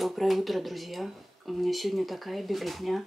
Доброе утро, друзья. У меня сегодня такая беготня.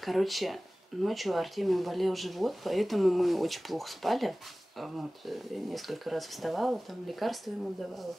Короче, ночью у Артемия болел живот, поэтому мы очень плохо спали. Вот, я несколько раз вставала, там лекарства ему давала.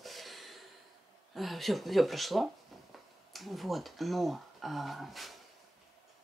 Все, все прошло. Вот, но а,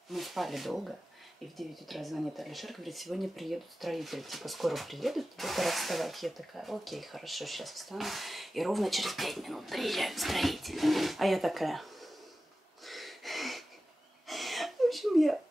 мы спали долго. И в 9 утра звонит Алишер, говорит, сегодня приедут строители. Типа, скоро приедут, тебе пора вставать. Я такая, окей, хорошо, сейчас встану. И ровно через 5 минут приезжают строители. А я такая... В общем, я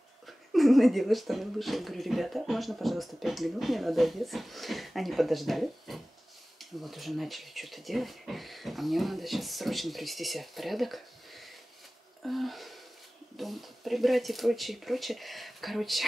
надела штаны выше. Говорю, ребята, можно, пожалуйста, 5 минут, мне надо одеться. Они подождали. Вот уже начали что-то делать. А мне надо сейчас срочно привести себя в порядок. Дом прибрать и прочее, и прочее. Короче,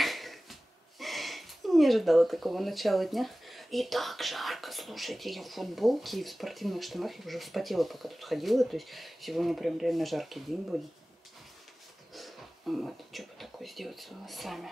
не ожидала такого начала дня. И так жарко, слушайте, я в футболке и в спортивных штанах. Я уже вспотела, пока тут ходила. То есть сегодня прям реально жаркий день будет. Вот, что бы такое сделать с волосами?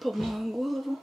Помою голову.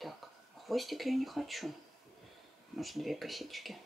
Так, хвостик я не хочу. Может, две косички.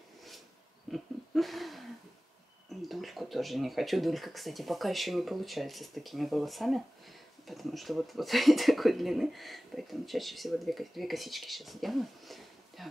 Тоже не хочу. Дулька, кстати, пока еще не получается с такими волосами. Потому что вот, вот они такой длины. Поэтому чаще всего две, две косички сейчас сделаю. Так,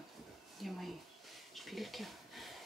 где мои шпильки?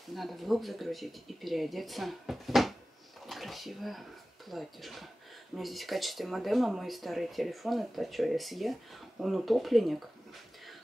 Надо влог загрузить и переодеться в красивое платьишко. У меня здесь в качестве модема мой старый телефон. Это что, SE. Он утопленник.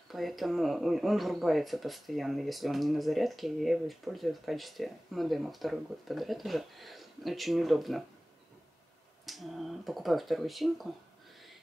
Поэтому он врубается постоянно, если он не на зарядке. Я его использую в качестве модема второй год подряд уже. Очень удобно. А, покупаю вторую симку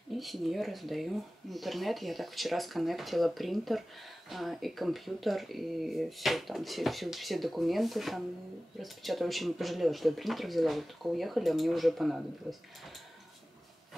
и с нее раздаю интернет. Я так вчера сконнектила принтер а, и компьютер, и все там, все, все, все документы там распечатала. Очень не пожалела, что я принтер взяла. Вот только уехали, а мне уже понадобилось.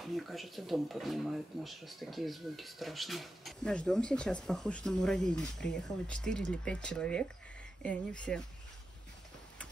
Мне кажется, дом поднимают наш, раз такие звуки страшные. Наш дом сейчас похож на муравейник. Приехало 4 или 5 человек, и они все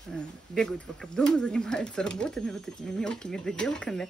э, бегают вокруг дома, занимаются работами, вот этими мелкими доделками.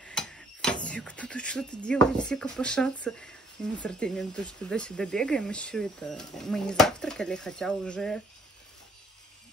Кто тут что-то делает, все копошатся. И мы с Артемием тоже туда-сюда бегаем. Еще это... Мы не завтракали, хотя уже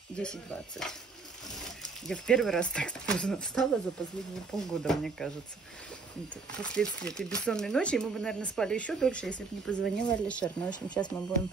10-20. Я в первый раз так поздно встала за последние полгода, мне кажется. Это последствия этой бессонной ночи. И мы бы, наверное, спали еще дольше, если бы не позвонила Алишер. Ну, в общем, сейчас мы будем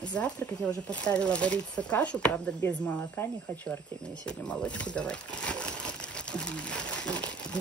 завтракать. Я уже поставила вариться кашу, правда, без молока. Не хочу Артемию сегодня молочку давать.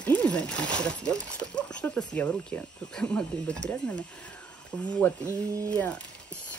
Я не знаю, что он вчера съел. Ну, что-то съел. Руки тут могли быть грязными. Вот. И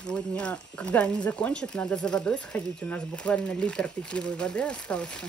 сегодня, когда они закончат, надо за водой сходить. У нас буквально литр питьевой воды остался.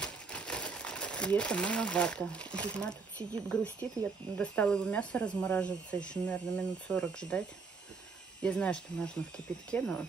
И это маловато. Кузьма тут сидит, грустит. Я достала его мясо размораживаться. Еще, наверное, минут 40 ждать. Я знаю, что нужно в кипятке, но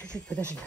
чуть-чуть подождет.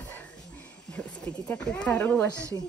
Господи, такой хороший.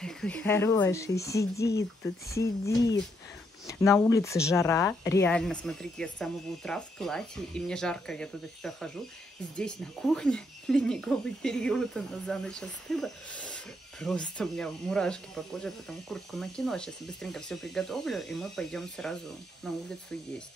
Такой хороший. Сидит тут, сидит. На улице жара. Реально, смотрите, я с самого утра в платье. И мне жарко, я туда-сюда хожу. Здесь на кухне ледниковый период. Она за ночь остыла. Просто у меня мурашки по коже, потом куртку накинула. Сейчас быстренько все приготовлю, и мы пойдем сразу на улицу есть.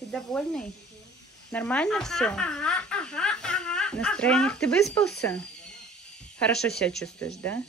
Ты довольный? Нормально все? Настроение? Ты выспался? Хорошо себя чувствуешь, да?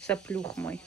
Соплюх мой.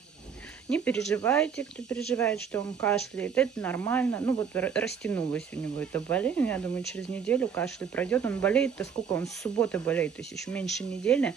Не переживайте, кто переживает, что он кашляет. Это нормально. Ну вот растянулось у него это болезнь. Я думаю, через неделю кашель пройдет. Он болеет-то сколько? Он с субботы болеет, то есть еще меньше недели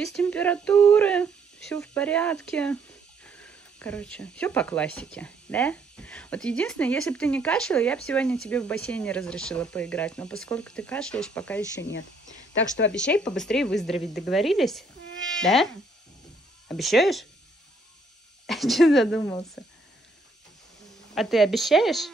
без температуры, все в порядке. Короче, все по классике, да? Вот единственное, если бы ты не кашляла, я бы сегодня тебе в бассейне разрешила поиграть. Но поскольку ты кашляешь, пока еще нет. Так что обещай побыстрее выздороветь. Договорились? Да? Обещаешь? Че задумался? А ты обещаешь?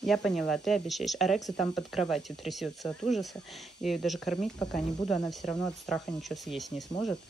Я поняла, ты обещаешь. А Рекса там под кроватью трясется от ужаса. Я ее даже кормить пока не буду. Она все равно от страха ничего съесть не сможет.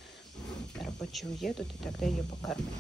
Рабочие уедут, и тогда ее покормлю.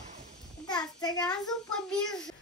Да, сразу побежу.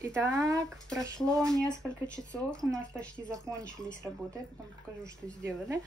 Итак, прошло несколько часов. У нас почти закончились работы. Я потом покажу, что сделали.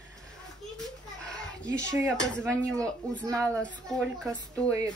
Еще я позвонила, узнала, сколько стоит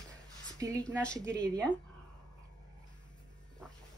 спилить наши деревья.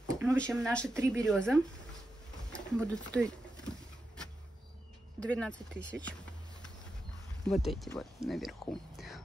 В общем, наши три березы будут стоить 12 тысяч. Вот эти вот наверху.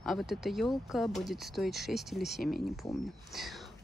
А вот эта елка будет стоить 6 или 7, я не помню.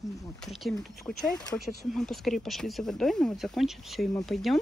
Вот, Артемий тут скучает, хочет, мы поскорее пошли за водой, но вот закончит все, и мы пойдем.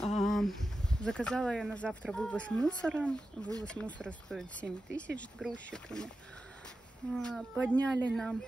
А, заказала я на завтра вывоз мусора. Вывоз мусора стоит 7 тысяч с грузчиками. А, подняли нам...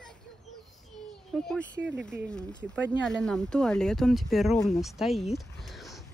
Укусили бедненькие. Подняли нам туалет, он теперь ровно стоит.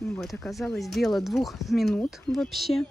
Вот, оказалось, дело двух минут вообще.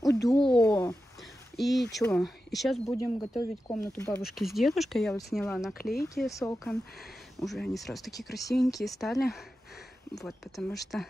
О, да! И что? И сейчас будем готовить комнату бабушки с дедушкой. Я вот сняла наклейки с окон. Уже они сразу такие красивенькие стали. Вот, потому что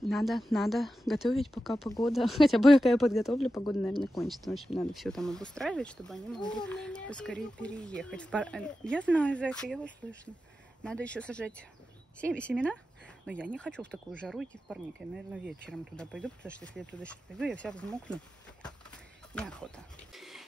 надо, надо готовить, пока погода, хотя бы какая я подготовлю, погода, наверное, кончится. В общем, надо все там обустраивать, чтобы они могли поскорее переехать. Пар... Э, я знаю, зайка, я услышала. Надо еще сажать сем... семена, но я не хочу в такую жару идти в парник. Я, наверное, вечером туда пойду, потому что если я туда сейчас пойду, я вся взмокну. Неохота.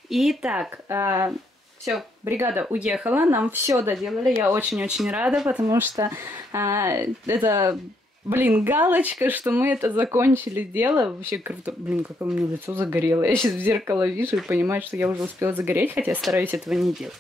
Итак, а, все, бригада уехала, нам все доделали, я очень-очень рада, потому что а, это, блин, галочка, что мы это закончили дело, вообще круто, блин, как у меня лицо загорело, я сейчас в зеркало вижу и понимаю, что я уже успела загореть, хотя стараюсь этого не делать.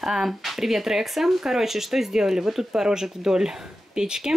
А, привет, Рекса. Короче, что сделали? Вот тут порожек вдоль печки.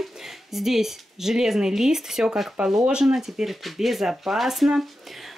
Здесь железный лист, все как положено. Теперь это безопасно.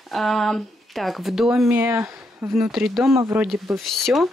А, так, в доме, внутри дома вроде бы все.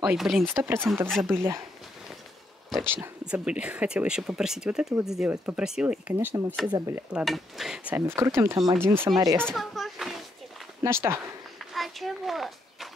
Ой, блин, сто процентов забыли. Точно, забыли. Хотела еще попросить вот это вот сделать. Попросила, и, конечно, мы все забыли. Ладно, сами вкрутим там один саморез. На что? А чего?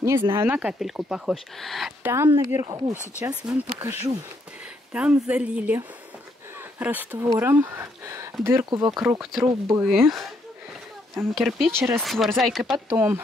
Не знаю, на капельку похож. Там наверху, сейчас вам покажу. Там залили раствором дырку вокруг трубы. Там кирпич и раствор. Зайка потом.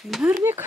Свинарник.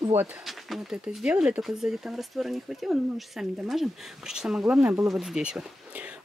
Вот. Вот это сделали. Только сзади там раствора не хватило. Но мы уже сами домажем. Короче, самое главное было вот здесь вот.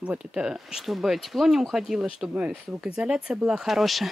Вот это, чтобы тепло не уходило, чтобы звукоизоляция была хорошая.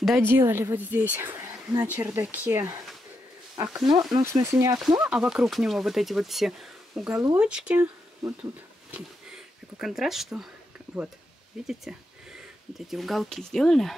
Доделали вот здесь на чердаке окно. Ну, в смысле, не окно, а вокруг него вот эти вот все уголочки. Вот тут. Такой контраст, что... Вот, видите? Вот эти уголки сделали.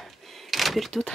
Теперь тут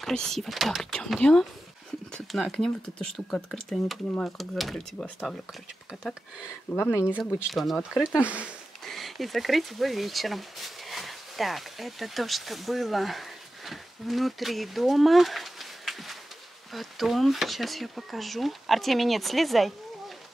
красиво. Так, в чем дело? Тут на окне вот эта штука открыта. Я не понимаю, как закрыть его. Оставлю, короче, пока так. Главное не забыть, что оно открыто. И закрыть его вечером. Так, это то, что было внутри дома. Потом, сейчас я покажу. Артемий, нет, слезай.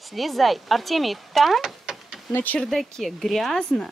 Слезай. Артемий, там на чердаке грязно.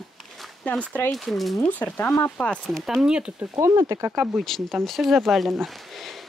Там строительный мусор, там опасно. Там нету той комнаты, как обычно. Там все завалено.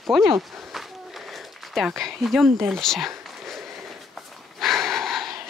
Понял? Так, идем дальше.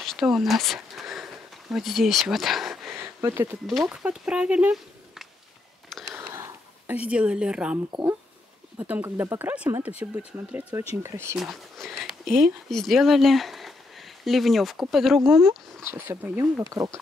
Что у нас вот здесь вот? Вот этот блок подправили. Сделали рамку. Потом, когда покрасим, это все будет смотреться очень красиво. И сделали ливневку по-другому. Сейчас обойдем вокруг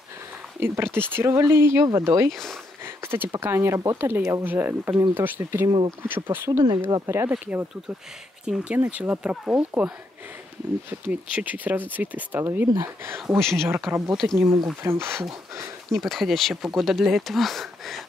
и протестировали ее водой. Кстати, пока они работали, я уже, помимо того, что перемыла кучу посуды, навела порядок, я вот тут вот в теньке начала прополку. Чуть-чуть сразу цветы стало видно. Очень жарко работать не могу, прям фу. Неподходящая погода для этого.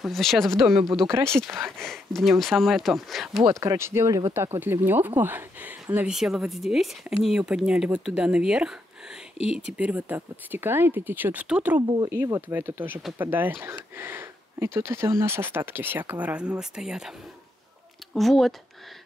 Вот сейчас в доме буду красить днем самое то. Вот, короче, делали вот так вот ливневку. Она висела вот здесь. Они ее подняли вот туда наверх. И теперь вот так вот стекает и течет в ту трубу, и вот в эту тоже попадает. И тут это у нас остатки всякого разного стоят. Вот.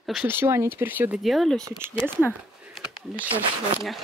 Так что все, они теперь все доделали, все чудесно. Лишер сегодня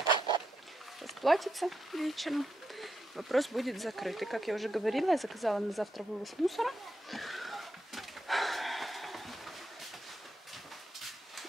расплатится вечером. Вопрос будет закрыт. И как я уже говорила, я заказала на завтра вывоз мусора.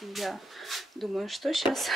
Я думаю, что сейчас?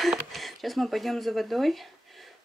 Сейчас мы пойдем за водой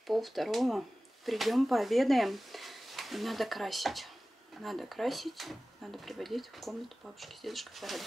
пол второго. Придем, пообедаем. Надо красить. Надо красить. Надо приводить в комнату бабушки с дедушкой в порядок.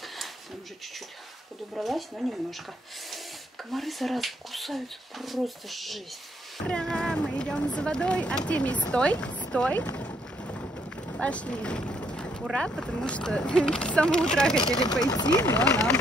Там уже чуть-чуть подубралась, но немножко. Комары, зараза, кусаются. Просто жесть. Ура! Мы идем за водой. Артемий, стой, стой. Пошли. Ура, потому что с самого утра хотели пойти, но нам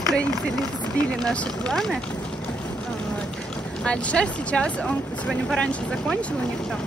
строители сбили наши планы. А Альшер сейчас, он сегодня пораньше закончил, у них там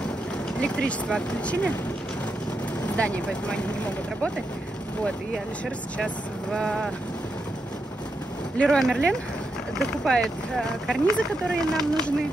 электричество отключили здании, поэтому они не могут работать. Вот, и Алишер сейчас в Леруа Мерлен докупает э, карнизы, которые нам нужны.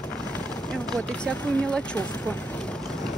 Вот, и всякую мелочевку.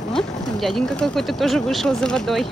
Вот, дяденька какой-то тоже вышел за водой.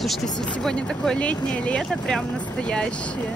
Слушайте, сегодня такое летнее лето, прям настоящее.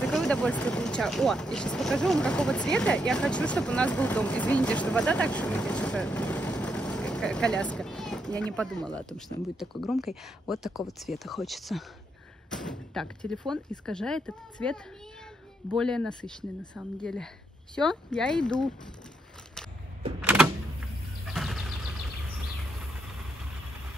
Такое удовольствие получаю. О, я сейчас покажу вам, какого цвета я хочу, чтобы у нас был дом. Извините, что вода так шумит, что коляска. Я не подумала о том, что она будет такой громкой. Вот такого цвета хочется. Так, телефон искажает этот цвет более насыщенный на самом деле. Все, я иду.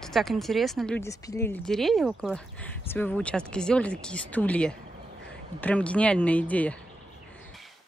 Тут так интересно, люди спилили деревья около своего участка, сделали такие стулья. Прям гениальная идея.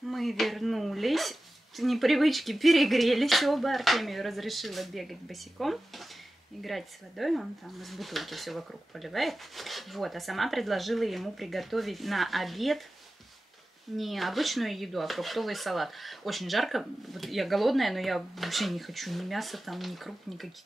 Мы вернулись. Непривычки перегрелись оба. Артемию разрешила бегать босиком, играть с водой. Он там из бутылки все вокруг поливает. Вот, а сама предложила ему приготовить на обед не обычную еду, а фруктовый салат. Очень жарко. Вот я голодная, но я вообще не хочу ни мяса, там, ни круп, ни каких.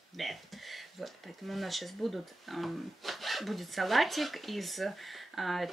Вот, поэтому у нас сейчас будут, эм, будет салатик из э,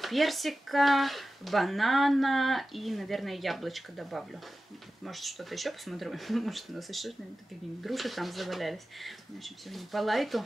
персика, банана и, наверное, яблочко добавлю. Может, что-то еще посмотрю. Может, у нас еще какие-нибудь груши там завалялись. В общем, сегодня по лайту,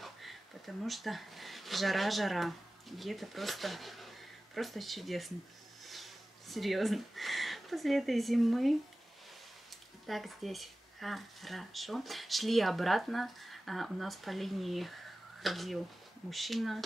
потому что жара-жара. И это просто, просто чудесно. Серьезно. После этой зимы так здесь хорошо. Шли обратно. А у нас по линии ходил мужчина.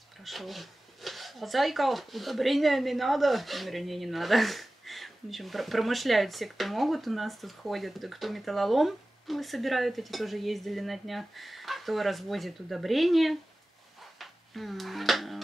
Спрашивал, а зайка, удобрения не надо? Я говорю, не, надо. В общем, промышляют все, кто могут. У нас тут ходят, кто металлолом мы собирают, эти тоже ездили на днях, кто развозит удобрения,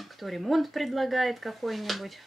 кто ремонт предлагает какой-нибудь.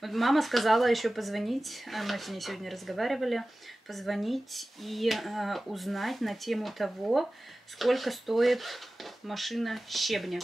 Вот мама сказала еще позвонить, а мы с ней сегодня разговаривали, позвонить и э, узнать на тему того, сколько стоит машина щебня.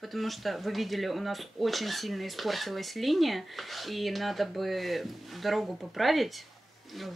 Потому что, вы видели, у нас очень сильно испортилась линия, и надо бы дорогу поправить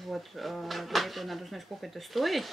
вот, э, для этого надо узнать, сколько это стоит,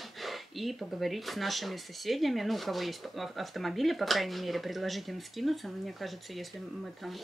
и поговорить с нашими соседями, ну, у кого есть автомобили, по крайней мере, предложить им скинуться. Мне кажется, если мы там,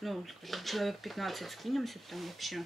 ну, скажем, человек 15 скинемся, там вообще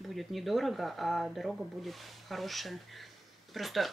будет недорого, а дорога будет хорошая. Просто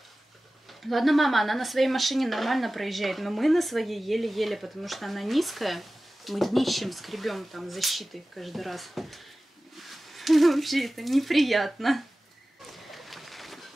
Ладно, мама, она на своей машине нормально проезжает, но мы на своей еле-еле, потому что она низкая. Мы днищем скребем там защиты каждый раз. Вообще это неприятно.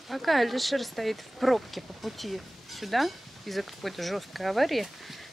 Пока Алишер стоит в пробке по пути сюда, из-за какой-то жесткой аварии,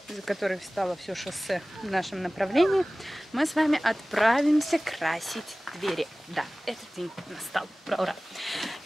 из-за которой встало все шоссе в нашем направлении, мы с вами отправимся красить двери. Да, этот день настал. Ура, ура.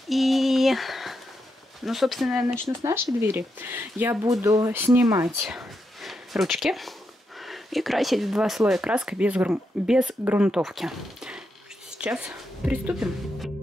И, ну, собственно, я начну с нашей двери. Я буду снимать ручки и красить в два слоя краской без, гру без грунтовки. Сейчас приступим.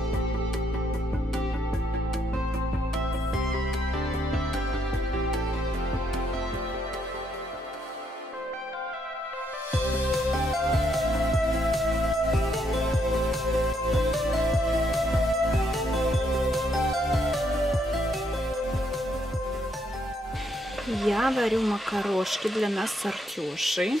Я варю макарошки для нас с Артешей.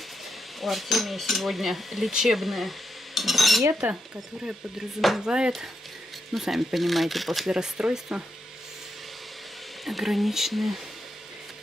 У Артемии сегодня лечебная диета, которая подразумевает, ну, сами понимаете, после расстройства ограниченное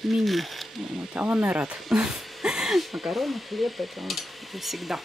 меню. Вот, а он и рад. Макароны, хлеб, это он всегда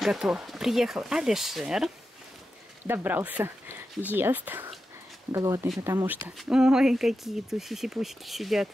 готов. Приехал Алишер, добрался, ест. Голодный, потому что... Ой, какие тут сисипусики сидят.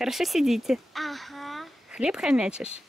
Хорошо сидите. Ага. Хлеб хомячишь?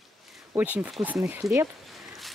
Очень вкусный хлеб.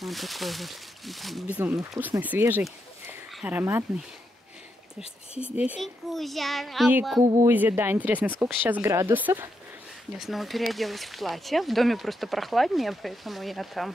Он такой вот безумно вкусный, свежий, ароматный. Так что все здесь. И Кузя. И Кузя, да, интересно, сколько сейчас градусов? Я снова переоделась в платье. В доме просто прохладнее, поэтому я там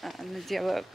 а, надела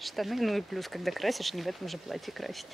штаны. Ну и плюс, когда красишь, не в этом же платье красить.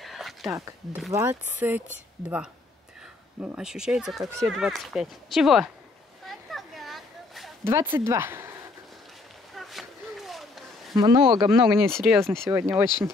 Так, 22. Ну, ощущается, как все 25. Чего? 22. Много, много, не серьезно сегодня очень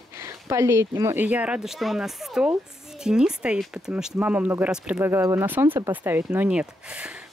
по-летнему. И я рада, что у нас стол в тени стоит, потому что мама много раз предлагала его на солнце поставить, но нет.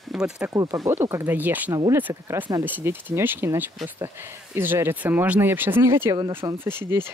Вот в такую погоду, когда ешь на улице, как раз надо сидеть в тенечке, иначе просто изжариться можно. Я бы сейчас не хотела на солнце сидеть.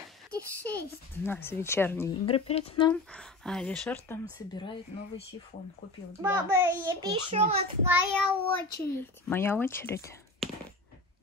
У нас вечерние игры перед сном, а Алишер там собирает новый сифон. Купил для... Баба, я пишу, твоя очередь. Моя очередь.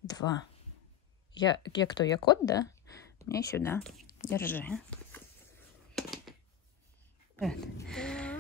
Два. Я, я кто? Я кот, да? Мне сюда. Держи.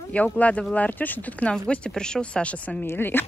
Я укладывала Артюшу, тут к нам в гости пришел Саша с Амелией.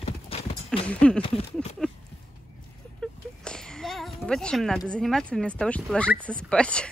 Вот чем надо заниматься вместо того, чтобы ложиться спать.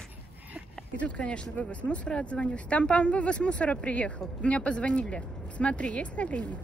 И тут, конечно, вывоз мусора отзвонился. Там, по-моему, вывоз мусора приехал. Меня позвонили. Смотри, есть на линии?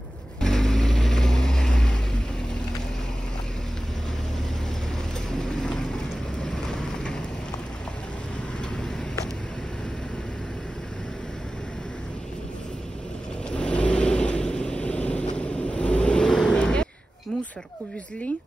Мусор увезли.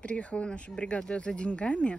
Приехала наша бригада за деньгами.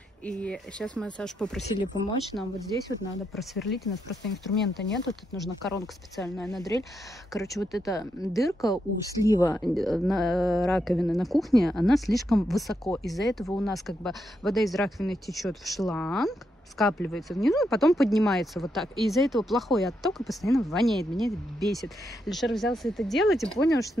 И сейчас мы Сашу попросили помочь. Нам вот здесь вот надо просверлить. У нас просто инструмента нету. Тут нужна коронка специальная на дрель. Короче, вот эта дырка у слива на раковины на кухне, она слишком высоко. Из-за этого у нас как бы вода из раковины течет в шланг, скапливается внизу, и потом поднимается вот так. И из-за этого плохой отток и постоянно воняет. Меня это бесит. Лишер взялся это делать и понял, что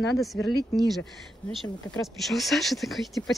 надо сверлить ниже. Знаешь, мы как раз пришел Саша такой, типа,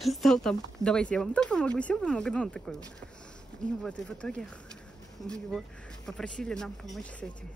стал там, давайте я вам то помогу, все помогу. Ну, он такой вот. И вот, и в итоге мы его попросили нам помочь с этим.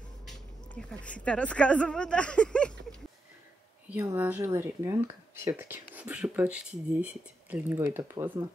Я, как всегда, рассказываю, да. Я уложила ребенка все-таки уже почти 10. Для него это поздно.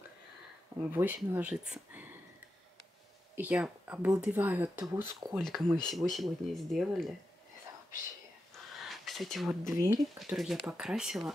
Он в 8 ложится я обалдеваю от того, сколько мы всего сегодня сделали. Это вообще... Кстати, вот двери, которые я покрасила,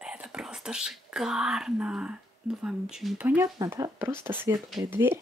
это просто шикарно. Ну, вам ничего не понятно, да? Просто светлая дверь.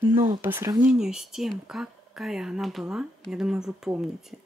Но по сравнению с тем, какая она была, я думаю, вы помните,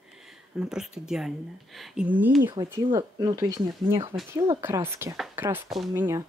она просто идеальная. И мне не хватило, ну, то есть нет, мне хватило краски. Краска у меня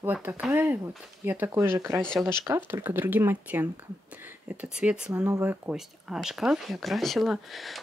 вот такая вот. Я такой же красила шкаф, только другим оттенком. Это цвет слоновая кость. А шкаф я красила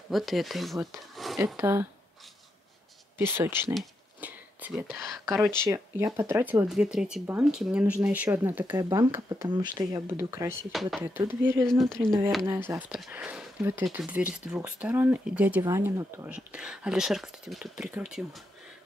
вот этой вот. Это песочный цвет. Короче, я потратила две трети банки. Мне нужна еще одна такая банка, потому что я буду красить вот эту дверь изнутри, наверное, завтра. Вот эту дверь с двух сторон. И дядя Ваня, ну тоже. Алишер, кстати, вот тут прикрутил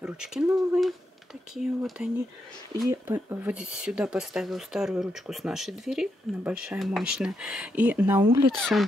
ручки новые. Такие вот они. И вот сюда поставил старую ручку с нашей двери. Она большая, мощная. И на улице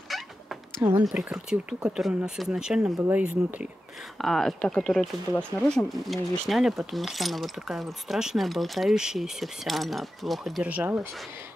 он прикрутил ту, которая у нас изначально была изнутри. А та, которая тут была снаружи, мы ее сняли, потому что она вот такая вот страшная, болтающаяся вся. Она плохо держалась.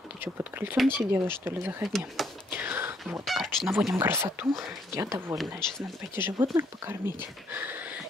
Ты что, под крыльцом сидела, что ли? Заходи. Вот, короче, наводим красоту. Я довольна. Сейчас надо пойти животных покормить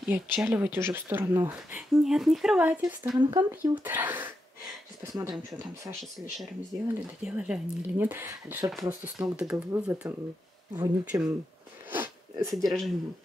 и отчаливать уже в сторону... Нет, не кровати, в сторону компьютера. Сейчас посмотрим, что там Саша с Алишером сделали, доделали они или нет. Алишер просто с ног до головы в этом вонючем содержимом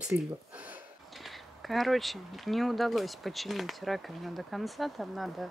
слива. Короче, не удалось починить раковину до конца. Там надо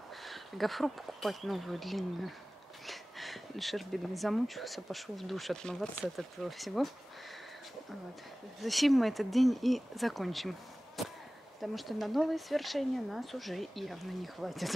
гофру покупать новую длинную. Алишер бедный замучился, пошел в душ отмываться от этого всего. Вот. Засим мы этот день и закончим. Потому что на новые свершения нас уже явно не хватит.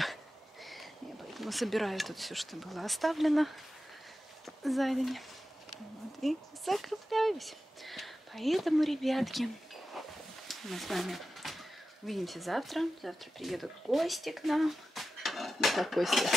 Я поэтому собираю тут все, что было оставлено за день. Вот, и закругляюсь. Поэтому, ребятки, мы с вами Увидимся завтра. Завтра приедут гости к нам. Ну, как гости?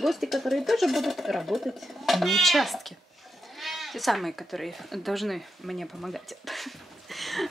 Гости, которые тоже будут работать на участке. Те самые, которые должны мне помогать.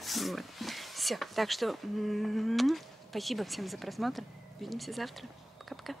Все. Так что м, спасибо всем за просмотр. Увидимся завтра. Пока-пока.